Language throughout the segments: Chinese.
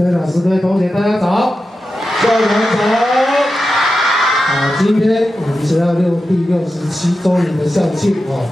各位老师、各位同学，大家早。校长早。啊，今天我们学校六第六十七周年的校庆哦。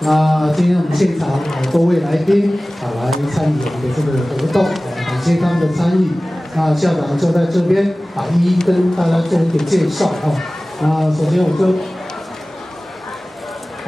那今天我们现场啊多位来宾啊来参与我们的这个活动，感谢他们的参与。那校长就在这边啊一一跟大家做一个介绍哦。那首先我就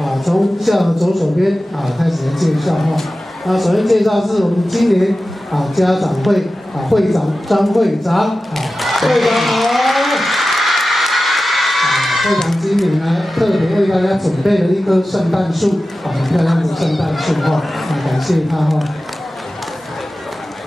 啊从校长的左手边啊开始来介绍哈。那首先介绍是我们今年啊家长会啊会长张会长啊会长好。啊会长今年呢，特别为大家准备了一棵圣诞树，啊，很漂亮的圣诞树哈，啊，感谢他哈。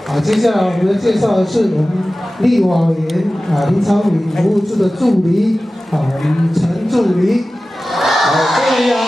好，接下来我们要介绍的是我们立法委员啊林昌宇服务处的助理，啊，李陈助理，好，助理好。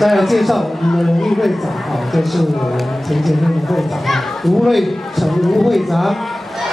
再来介绍我们的荣誉会长，啊，就是我们陈前任的会长吴瑞成吴会长，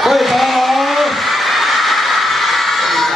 会长好。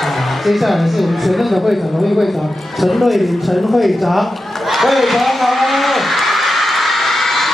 啊接下来是我们前任的会长、荣誉会长陈瑞林陈会长，会长好。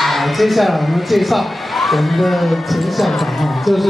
啊，接下来我们介绍我们的前校长啊，就是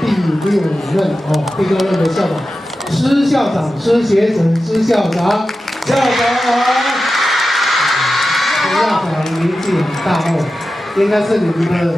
第六任哦，第六任的校长，施校长、施学成、施校长，校长好。施校长年纪很大哦，应该是你们的。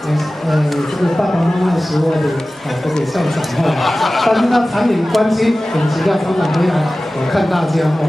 呃呃，这个爸爸妈妈的时候的啊，都给校长哈，但是他常年关心我们学校成长非常，我看大家哈。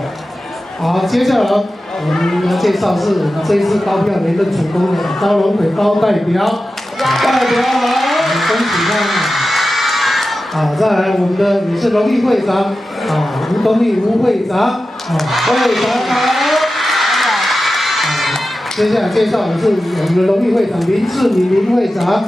好，接下来我们来介绍是我们这一次高票连任成功的高龙伟高代表，代表好，恭喜他。好，再来我们的女士荣誉会长啊，吴东丽吴会长啊，会长好。接下来介绍的是我们的荣誉会长林志敏林会长，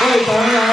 会长好。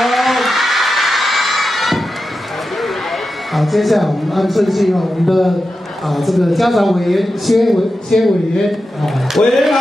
好，接下来我们按顺序哦，我们的啊这个家长委员薛委薛委员啊，委员好。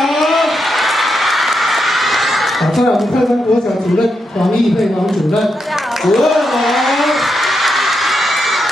好，再来我们特生国小主任黄义佩黄主任，主任好。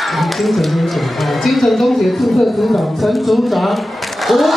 我们精神中学啊，精神中学注册组长陈组长，组长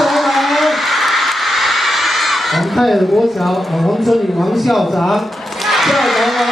我们泰尔国小啊，王春林王校长，校长好。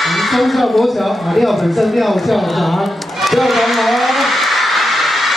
我们中校国小啊，廖本胜廖校长，校长好。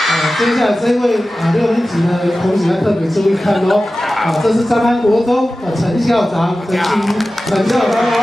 啊，接下来这位啊六年级的同学要特别注意看哦，啊，这是三安国中的陈校长，陈陈校长好。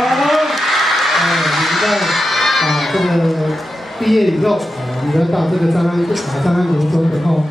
哎，你们在啊这个毕业以后啊，你要到这个三安啊三安国中以后。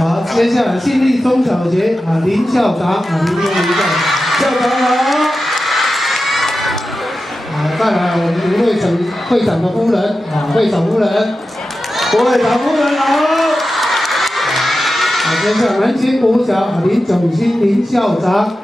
好，接下来信立中小学啊，林校长啊，林林林校长，校长好。啊，再来我们林会长会长的夫人啊，会长夫人，会长夫人好。啊，接下来南京国小啊，林总新林校长，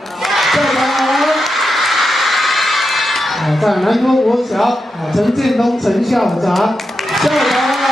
校长好。啊，在南通国小啊，陈建东陈校长，校长好。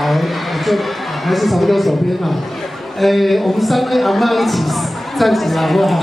好。就还是从右手边嘛，诶，我们三位阿妈一起站起来好不好？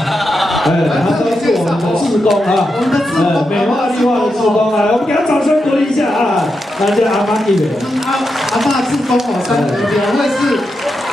哎，他都是我们的志工啊，我们的志工，美化绿化的志工啊，我们给他掌声鼓励一下啊！那这阿妈一位，阿阿妈志工哦，三两位是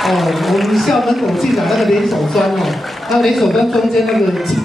哦，我们校门口进来那个连手砖哦，那连手砖中间那个草，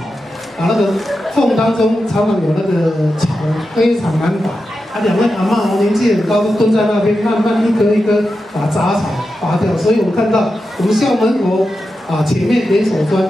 把那个缝当中常常有那个草，非常难拔。啊，两位阿妈年纪很高，都蹲在那边，慢慢一根一根把杂草拔掉。所以我们看到我们校门口啊，前面连锁砖，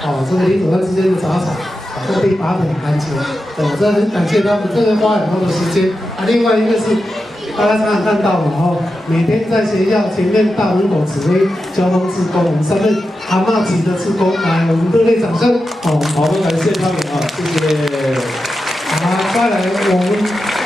啊，这个连锁砖之间的杂草啊，都被拔得很干净。我真的很感谢他们，这个花很多的时间。啊，另外一个是大家常常看到嘛，哈，每天在学校前面大门口指挥交通施工，我们三位阿妈级的施工，来，我们热烈掌声。好，好的，感谢他们啊，谢谢。好，再来我们。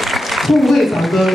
副会长的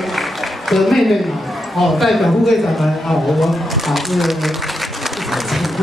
的妹妹嘛，哦，代表副会长来，啊，我们啊，这个，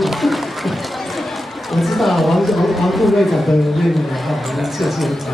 我知道王王王副会长的妹妹啊，我们谢谢他。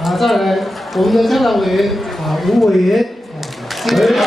啊，再来我们的家长委员啊，吴委员，委员好。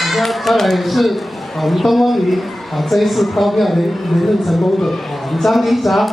大家再来是啊，我们东方鱼啊，这一次高票连连任成功的啊，我们张局长，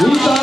局长好。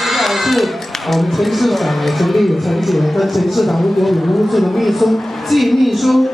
接下来是。我们陈市长陈立陈姐跟陈市长吴国敏吴处的秘书季秘书，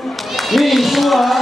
秘书啊。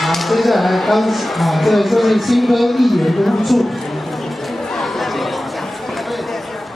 好，接下来刚啊，这个就是新科艺员的入驻。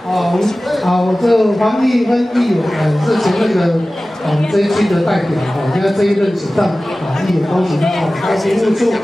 啊，我们啊，我这黄丽芬议员呃是前那个我们这一区的代表哈，现在这一任主任啊，议员恭喜他哦，开心入住啊，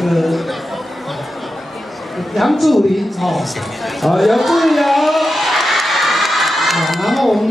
这个杨助理哦，啊，杨助理。啊，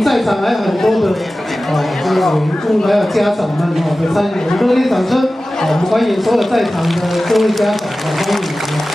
在场还有很多的啊，这个委员还有家长们哦的参与，我们热烈掌声啊，我们欢迎所有在场的各位家长啊，欢迎啊，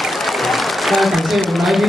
大家感谢我们来宾。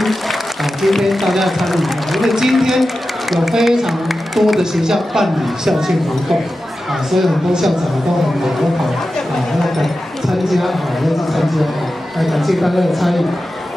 啊，今天大家的参与啊，因为今天有非常多的学校办理校庆活动啊，所以很多校长都很友好啊，来感参加啊，要去参加啊，来感谢大家的参与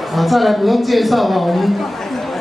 啊。再来不用介绍啊，我们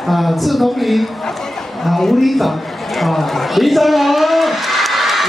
啊，赤同里啊吴里长啊，李长好，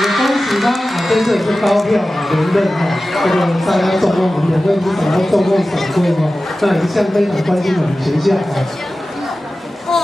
也恭喜他啊，这次也是高票啊连任哈，这个大家众望两位里长都众望所归哈，那也是向非常关心我们学校啊。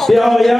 表扬。